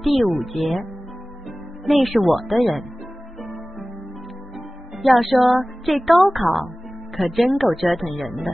第五节，那是我的人。要说这高考可真够折腾人的。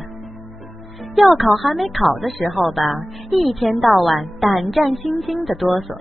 要考还没考的时候吧，一天到晚胆战心惊的哆嗦，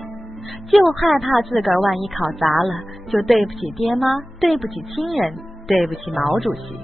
就害怕自个儿万一考砸了，就对不起爹妈，对不起亲人，对不起毛主席。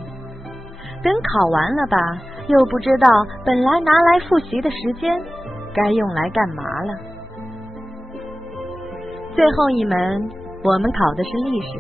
等考完了吧，又不知道本来拿来复习的时间该用来干嘛了。最后一门我们考的是历史，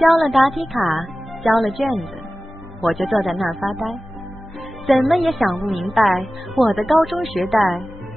交了答题卡，交了卷子，我就坐在那儿发呆，怎么也想不明白我的高中时代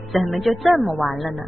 怎么就这么完了呢？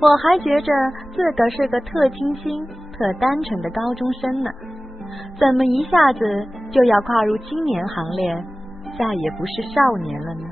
我还觉着自个是个特清新、特单纯的高中生呢。怎么一下子就要跨入青年行列，再也不是少年了呢？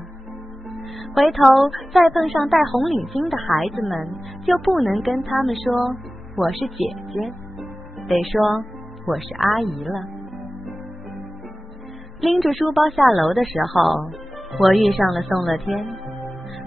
回头再碰上戴红领巾的孩子们，就不能跟他们说我是姐姐，得说我是阿姨了。拎着书包下楼的时候，我遇上了宋乐天，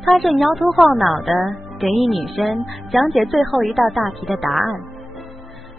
他正摇头晃脑的给一女生讲解最后一道大题的答案，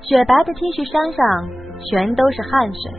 雪白的 T 恤衫上。全都是汗水。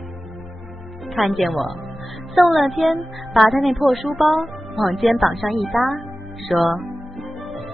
看见我，宋乐天把他那破书包往肩膀上一搭，说：“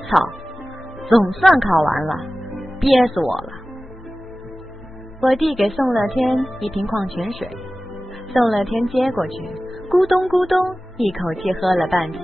操，总算考完了，憋死我了。”我递给宋乐天一瓶矿泉水，宋乐天接过去，咕咚咕咚一口气喝了半瓶，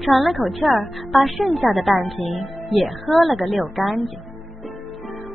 喘了口气儿，把剩下的半瓶也喝了个溜干净。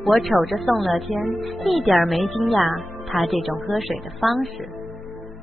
我瞅着宋乐天，一点没惊讶他这种喝水的方式。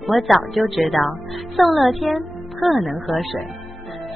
我早就知道宋乐天特能喝水。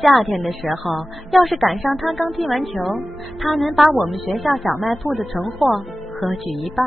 夏天的时候，要是赶上他刚踢完球，他能把我们学校小卖铺的存货喝去一半。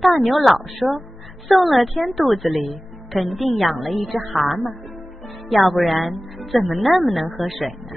大牛老说宋乐天肚子里肯定养了一只蛤蟆，要不然怎么那么能喝水呢？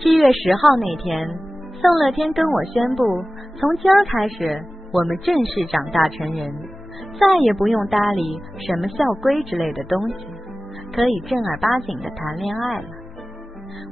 七月十号那天。宋乐天跟我宣布，从今儿开始，我们正式长大成人，再也不用搭理什么校规之类的东西，可以正儿八经的谈恋爱了。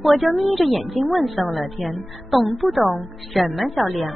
我就眯着眼睛问宋乐天，懂不懂什么叫恋爱？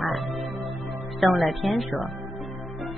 宋乐天说：“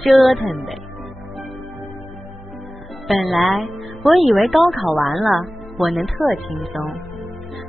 折腾呗。”本来我以为高考完了，我能特轻松，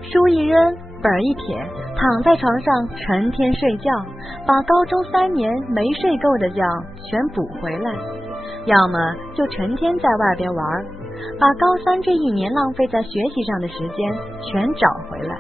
书一扔。本一撇，躺在床上成天睡觉，把高中三年没睡够的觉全补回来；要么就成天在外边玩，把高三这一年浪费在学习上的时间全找回来。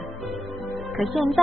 可现在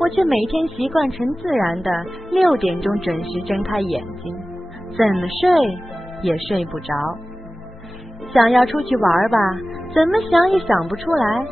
我却每天习惯成自然的六点钟准时睁开眼睛，怎么睡也睡不着。想要出去玩吧，怎么想也想不出来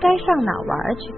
该上哪玩去。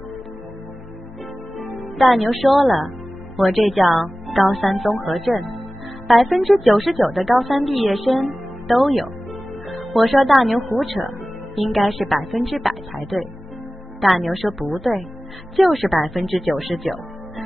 大牛说了，我这叫高三综合症，百分之九十九的高三毕业生都有。我说大牛胡扯，应该是百分之百才对。大牛说不对，就是百分之九十九，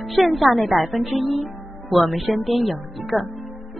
剩下那百分之一，我们身边有一个，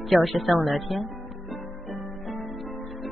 就是宋乐天。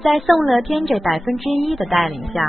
在宋乐天这百分之一的带领下，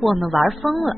我们玩疯了。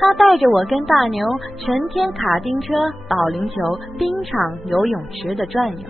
他带着我跟大牛全天卡丁车、保龄球、冰场、游泳池的转悠，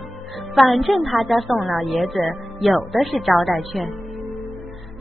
反正他家宋老爷子有的是招待券。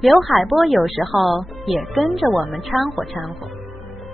刘海波有时候也跟着我们掺和掺和，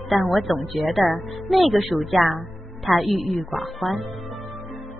但我总觉得那个暑假他郁郁寡欢。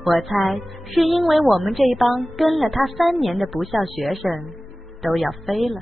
我猜是因为我们这帮跟了他三年的不孝学生都要飞了。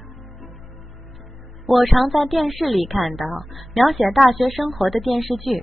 我常在电视里看到描写大学生活的电视剧，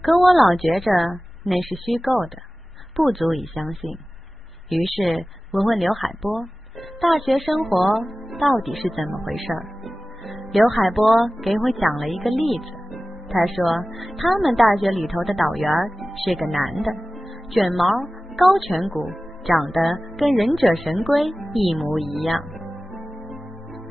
可我老觉着那是虚构的，不足以相信。于是我问刘海波：“大学生活到底是怎么回事？”刘海波给我讲了一个例子。他说，他们大学里头的导员是个男的，卷毛、高颧骨，长得跟忍者神龟一模一样。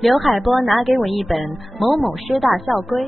刘海波拿给我一本某某师大校规，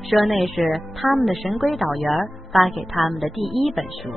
说那是他们的神龟导员发给他们的第一本书，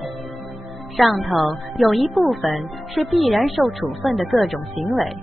上头有一部分是必然受处分的各种行为，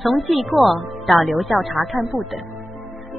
从记过到留校查看不等。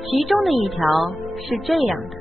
其中的一条是这样的：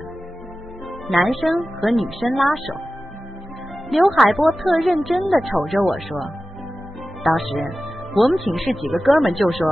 男生和女生拉手。刘海波特认真的瞅着我说：“当时我们寝室几个哥们就说，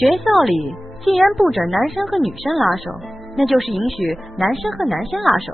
学校里既然不准男生和女生拉手，那就是允许男生和男生拉手。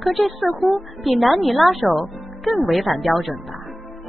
可这似乎比男女拉手更违反标准吧？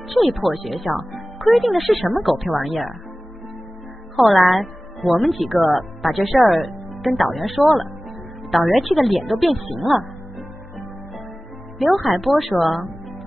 这破学校规定的是什么狗屁玩意儿？”后来我们几个把这事儿跟导员说了，导员气得脸都变形了。刘海波说：“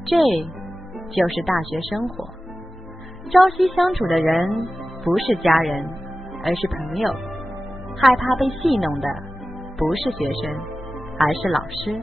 这就是大学生活，朝夕相处的人不是家人，而是朋友。害怕被戏弄的不是学生，而是老师。”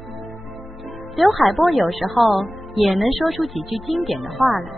刘海波有时候也能说出几句经典的话来，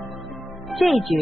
这句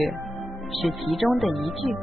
是其中的一句。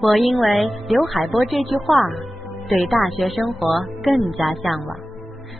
我因为刘海波这句话，对大学生活更加向往，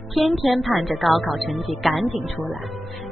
天天盼着高考成绩赶紧出来，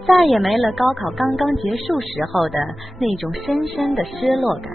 再也没了高考刚刚结束时候的那种深深的失落感。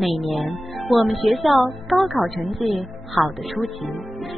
那年我们学校高考成绩好的出奇，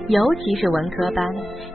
尤其是文科班，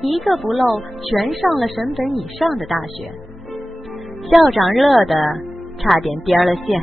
一个不漏全上了省本以上的大学，校长乐的差点颠了线。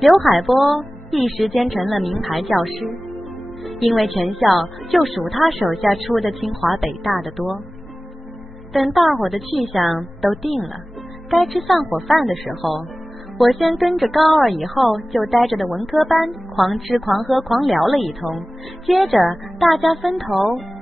刘海波。一时间成了名牌教师，因为全校就数他手下出的清华北大的多。等大伙的去向都定了，该吃散伙饭的时候，我先跟着高二以后就待着的文科班狂吃狂喝狂聊了一通，接着大家分头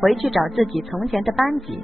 回去找自己从前的班级。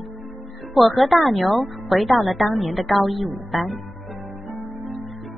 我和大牛回到了当年的高一五班。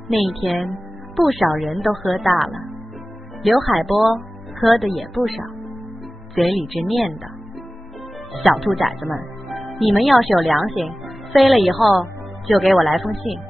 那一天，不少人都喝大了。刘海波喝的也不少，嘴里直念叨：“小兔崽子们，你们要是有良心，飞了以后就给我来封信；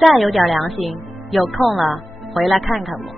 再有点良心，有空了回来看看我，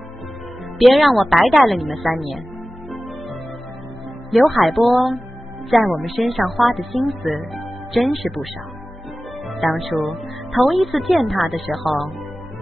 别让我白带了你们三年。”刘海波在我们身上花的心思真是不少。当初头一次见他的时候，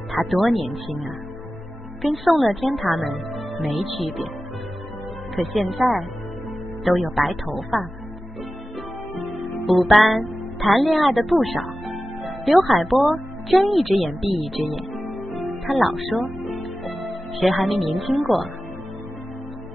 他多年轻啊！跟宋乐天他们没区别，可现在都有白头发了。五班谈恋爱的不少，刘海波睁一只眼闭一只眼，他老说谁还没年轻过，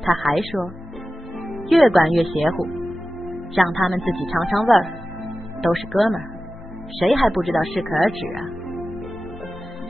他还说越管越邪乎，让他们自己尝尝味儿，都是哥们儿，谁还不知道适可而止啊？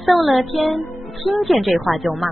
宋乐天。听见这话就骂，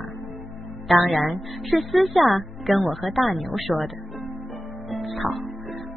当然是私下跟我和大牛说的。操，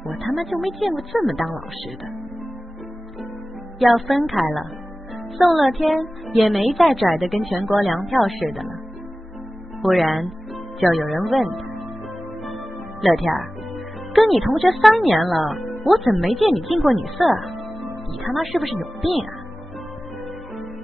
我他妈就没见过这么当老师的。要分开了，宋乐天也没再拽的跟全国粮票似的了。忽然就有人问他：“乐天，跟你同学三年了，我怎么没见你进过女色？你他妈是不是有病啊？”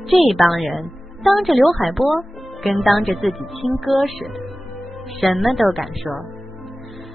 这帮人。当着刘海波，跟当着自己亲哥似的，什么都敢说。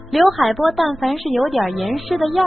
刘海波但凡是有点严师的样，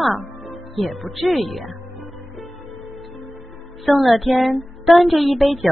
也不至于啊。宋乐天端着一杯酒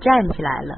站起来了，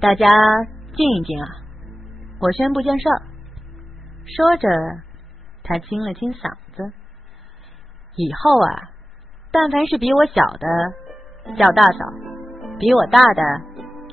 大家静一静啊！我宣布件事。说着，他清了清嗓子，以后啊，但凡是比我小的，叫大嫂。比我大的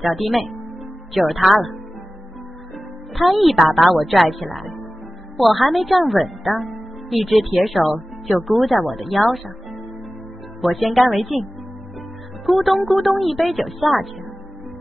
叫弟妹，就是他了。他一把把我拽起来，我还没站稳当，一只铁手就箍在我的腰上。我先干为敬，咕咚咕咚，一杯酒下去，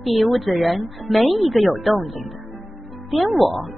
一屋子人没一个有动静的，连我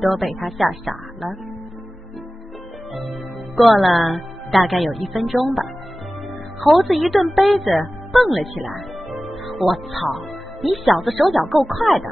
都被他吓傻了。过了大概有一分钟吧，猴子一顿杯子蹦了起来。我操！你小子手脚够快的，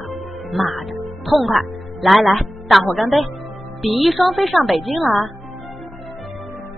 妈的，痛快！来来，大伙干杯！比翼双飞上北京了！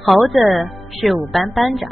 猴子是五班班长，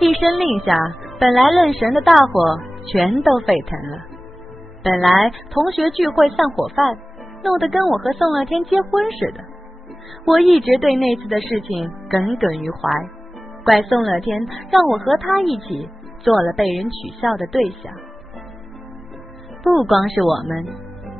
一声令下，本来愣神的大伙全都沸腾了。本来同学聚会散伙饭，弄得跟我和宋乐天结婚似的。我一直对那次的事情耿耿于怀，怪宋乐天让我和他一起。做了被人取笑的对象，不光是我们，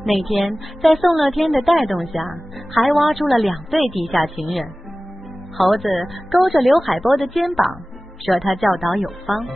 那天在宋乐天的带动下，还挖出了两对地下情人。猴子勾着刘海波的肩膀，说他教导有方。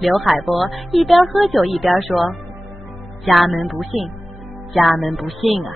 刘海波一边喝酒一边说：“家门不幸，家门不幸啊！”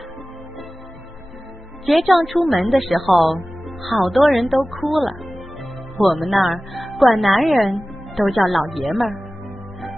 结账出门的时候，好多人都哭了。我们那儿管男人都叫老爷们儿，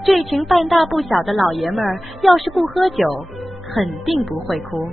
这群半大不小的老爷们儿，要是不喝酒，肯定不会哭，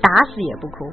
打死也不哭。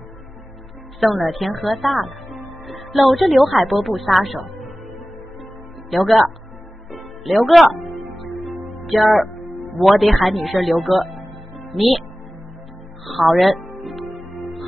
宋乐天喝大了，搂着刘海波不撒手。刘哥，刘哥，今儿我得喊你一声刘哥，你好人，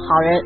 好人。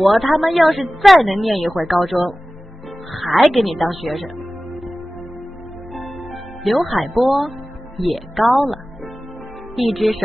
我他妈要是再能念一会高中，还给你当学生。刘海波也高了，一只手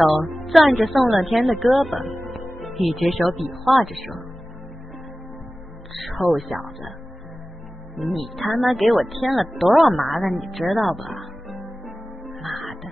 攥着宋乐天的胳膊，一只手比划着说：“臭小子，你他妈给我添了多少麻烦，你知道吧？妈的，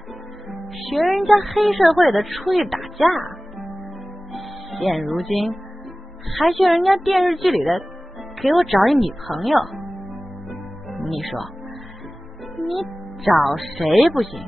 学人家黑社会的出去打架，现如今。”还学人家电视剧里的给我找一女朋友，你说你找谁不行？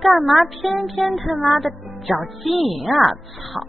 干嘛偏偏他妈的找金银啊？操！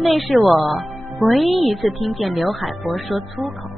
那是我唯一一次听见刘海波说粗口，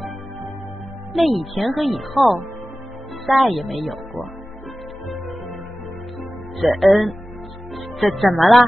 那以前和以后再也没有过。这嗯，这怎么了？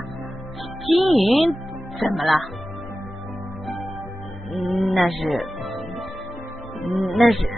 金银怎么了？那是，那是，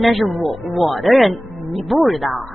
那是我我的人，你不知道啊！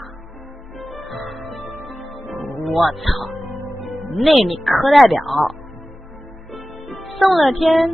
我操，那你课代表宋乐天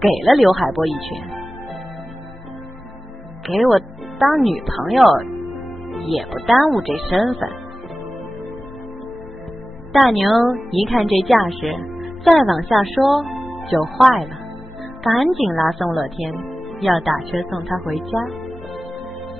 给了刘海波一拳，给我当女朋友也不耽误这身份。大牛一看这架势，再往下说就坏了。赶紧拉宋乐天，要打车送他回家。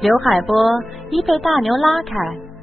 刘海波一被大牛拉开，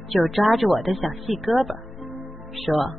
就抓住我的小细胳膊，说：“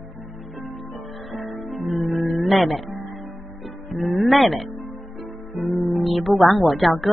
嗯，妹妹，嗯妹妹，你不管我叫哥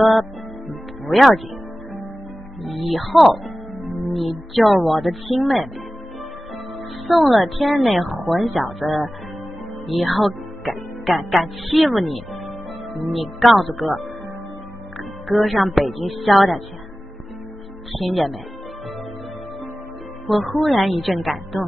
不要紧，以后你就我的亲妹妹。宋乐天那混小子，以后敢敢敢欺负你！”你告诉哥，哥上北京削他去，听见没？我忽然一阵感动，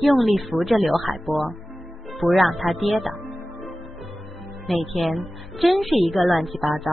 用力扶着刘海波，不让他跌倒。那天真是一个乱七八糟，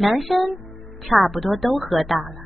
男生差不多都喝大了，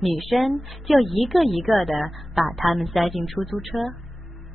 女生就一个一个的把他们塞进出租车，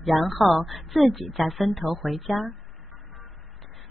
然后自己再分头回家。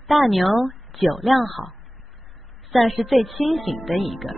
大牛酒量好，算是最清醒的一个。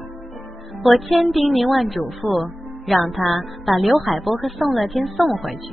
我千叮咛万嘱咐，让他把刘海波和宋乐天送回去，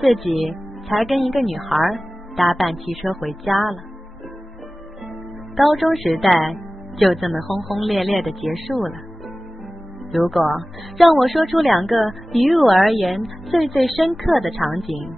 自己才跟一个女孩搭伴汽车回家了。高中时代就这么轰轰烈烈的结束了。如果让我说出两个于我而言最最深刻的场景。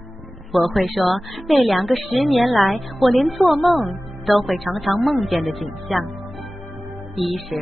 我会说那两个十年来我连做梦都会常常梦见的景象：一是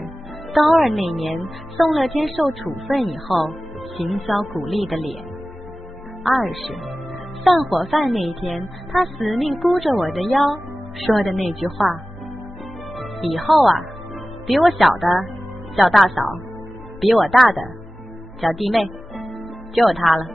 高二那年宋乐天受处分以后行销鼓励的脸；二是散伙饭那天他死命箍着我的腰说的那句话：“以后啊，比我小的叫大嫂，比我大的叫弟妹，就他了。”